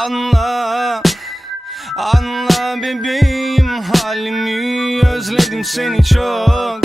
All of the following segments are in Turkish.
Anla Anla bebeğim halimi Özledim seni çok.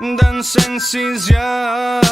Dön sensiz yaşayamam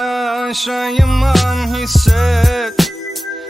hisset.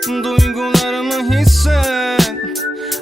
Duygularımı hisset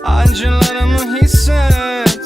Acılarımı hisset.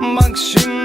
Bak şimdi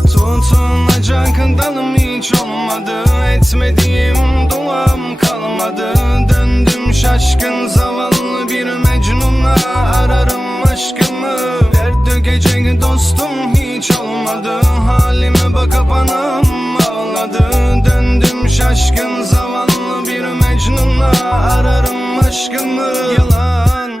Dalım hiç olmadı. Etmediğim duam kalmadı. Döndüm şaşkın zavallı bir mecnuna Ararım aşkımı. Dert dökecek dostum hiç olmadı. Halime bakıp anam ağladı. Döndüm şaşkın zavallı bir mecnuna Ararım aşkımı. Yalan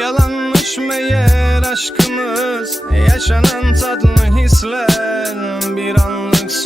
Yalanmış meğer aşkımız. Yaşanan tatlı hisler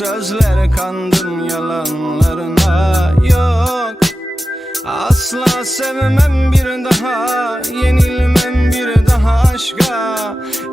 anlık sözler kandım yalanlarına. Yok Asla sevmem bir daha Yenilmem bir daha aşka.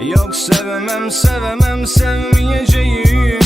Yok sevmem sevmem sevmeyeceğim.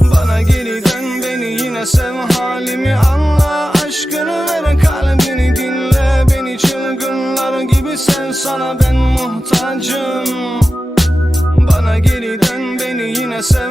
Bana geri dön beni yine sev halimi anla. Aşkını ver kalbini dinle. Beni çılgınlar gibi sev sana ben muhtacım. Bana geri dön beni yine sev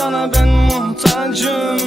sana ben muhtacım.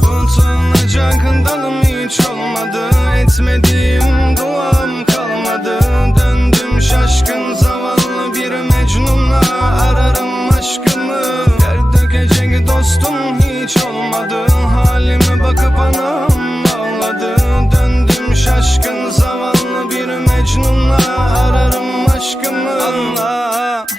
Tutunacak dalım hiç olmadı. Etmediğim duam kalmadı. Döndüm şaşkın zavallı bir mecnuna Ararım aşkımı. Dert dökecek dostum hiç olmadı. Halime bakıp anam ağladı. Döndüm şaşkın zavallı bir mecnuna Ararım aşkımı. Anla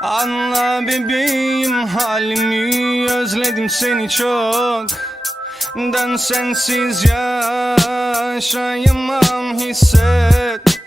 Anla bebeğim halimi Özledim seni çok. Dön sensiz yaşayamam hisset.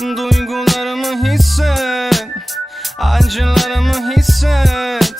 Duygularımı hisset Acılarımı hisset.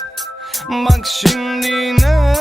Bak şimdi ne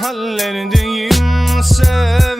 hallerdeyim Sev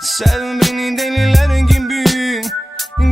Sev beni deliler gibi.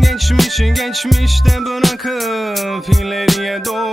Geçmişi geçmişte bırakıp ileriye doğru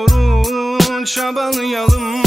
çabalayalım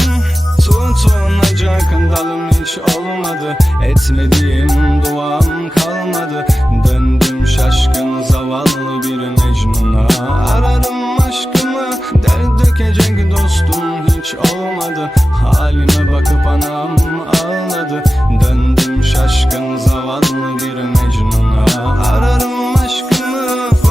Tutunacak dalım hiç olmadı. Etmediğim duam kalmadı. Döndüm şaşkın zavallı bir mecnuna. Ararım aşkımı. Dert dökecek dostum hiç olmadı. Halime bakıp anam ağladı. Döndüm şaşkın zavallı bir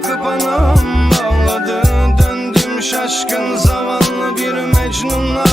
bakıp anam ağladı Döndüm şaşkın zavallı bir mecnuna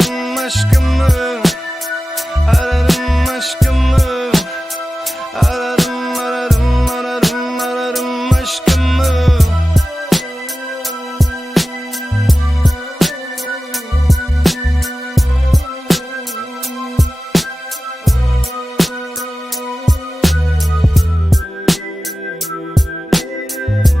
Bye.